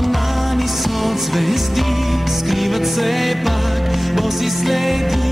v nami sonc zvezdi, skriva cepak, bo si sledi.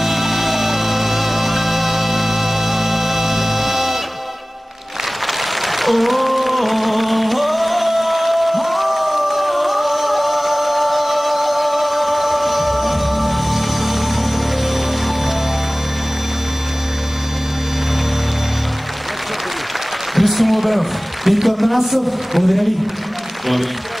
Christian Robert, Victor Nas, Rodrigo.